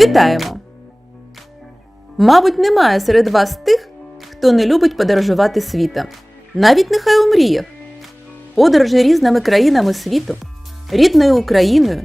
Вітаємо! Мабуть, немає серед вас тих, хто не любить подорожувати світом. Навіть нехай у мріях. Подорожі різними країнами світу, рідною Україною,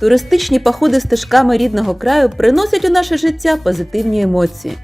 туристичні походи стежками рідного краю приносять у наше життя позитивні емоції,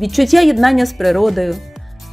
відчуття єднання з природою,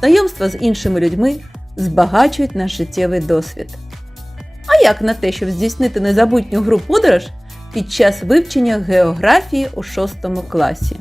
знайомства з іншими людьми збагачують наш життєвий досвід. А як на те, щоб здійснити незабутню гру подорож під час вивчення географії у 6 класі?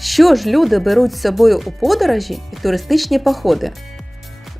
Що ж люди беруть з собою у подорожі і туристичні походи?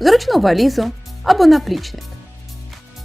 Зручну валізу або наплічник,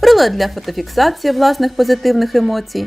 прилад для фотофіксації власних позитивних емоцій,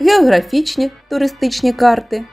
географічні туристичні карти.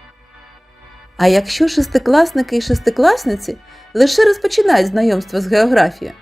А якщо шестикласники і шестикласниці лише розпочинають знайомство з географією,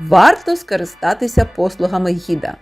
варто скористатися послугами гіда.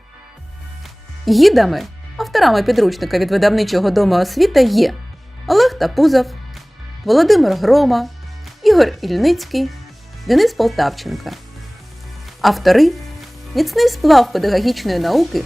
Гідами, авторами підручника від видавничого дому освіта є Олег Тапузов, Володимир Грома, Ігор Ільницький, Денис Полтавченка. Автори міцний сплав педагогічної науки,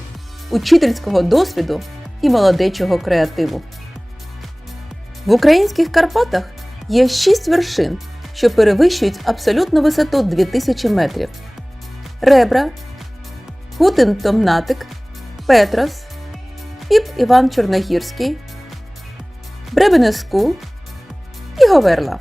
учительського досвіду і молодечого креативу. В українських Карпатах є шість вершин, що перевищують абсолютну висоту 2000 метрів. Ребра, Гутин Томнатик, Петрос, Піп Іван Чорногірський, Бребенеску і Говерла.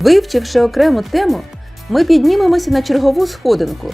Вивчивши окрему тему, ми піднімемося на чергову сходинку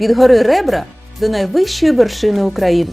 від гори Ребра до найвищої вершини України.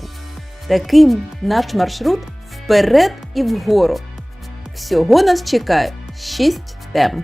Таким наш маршрут вперед і вгору. Всього нас чекає 6 тем.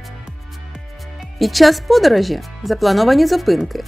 Під час подорожі заплановані зупинки.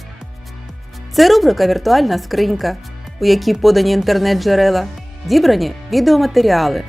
Це рубрика Віртуальна скринька, у якій подані інтернет-джерела, дібрані відеоматеріали.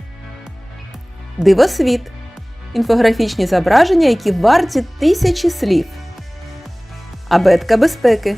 Дивосвіт інфографічні зображення, які варті тисячі слів. Абетка безпеки.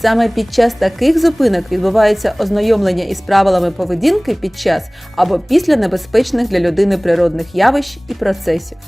Саме під час таких зупинок відбувається ознайомлення із правилами поведінки під час або після небезпечних для людини природних явищ і процесів.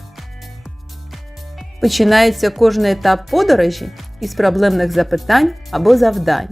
Починається кожний етап подорожі із проблемних запитань або завдань.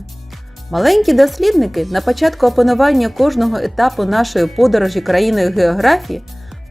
Маленькі дослідники на початку опанування кожного етапу нашої подорожі країною географії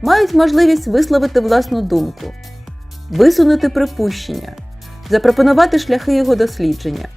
мають можливість висловити власну думку, висунути припущення, запропонувати шляхи його дослідження.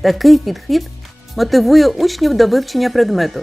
Такий підхід мотивує учнів до вивчення предмету,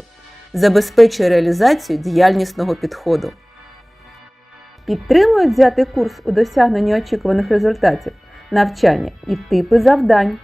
забезпечує реалізацію діяльнісного підходу. Підтримують взяти курс у досягненні очікуваних результатів навчання і типи завдань.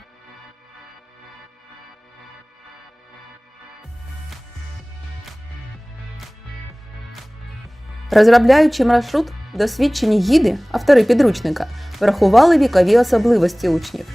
Розробляючи маршрут, досвідчені гіди, автори підручника, врахували вікові особливості учнів.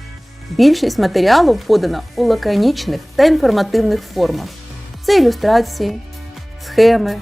Більшість матеріалу подано у лаконічних та інформативних формах. Це ілюстрації, схеми,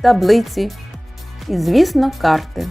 таблиці і, звісно, карти.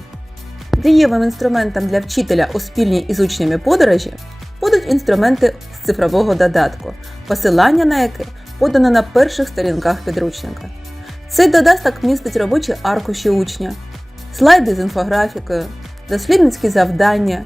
Дієвим інструментом для вчителя у спільній із учнями подорожі будуть інструменти з цифрового додатку, посилання на яке подано на перших сторінках підручника. Цей додаток містить робочі аркуші учня, слайди з інфографікою, дослідницькі завдання,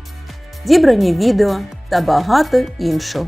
дібрані відео та багато іншого.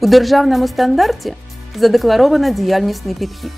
У державному стандарті задекларовано діяльнісний підхід.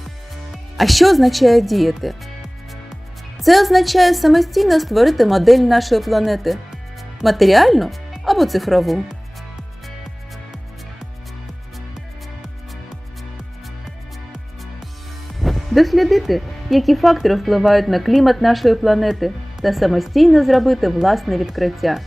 А що означає діяти? Це означає самостійно створити модель нашої планети матеріальну або цифрову. Дослідити, які фактори впливають на клімат нашої планети та самостійно зробити власне відкриття.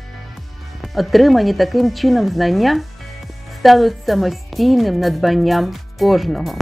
Отримані таким чином знання стануть самостійним надбанням кожного.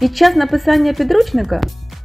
Під час написання підручника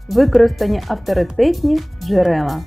використані авторитетні джерела.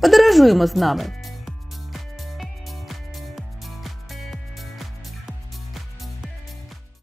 Подорожуємо з нами!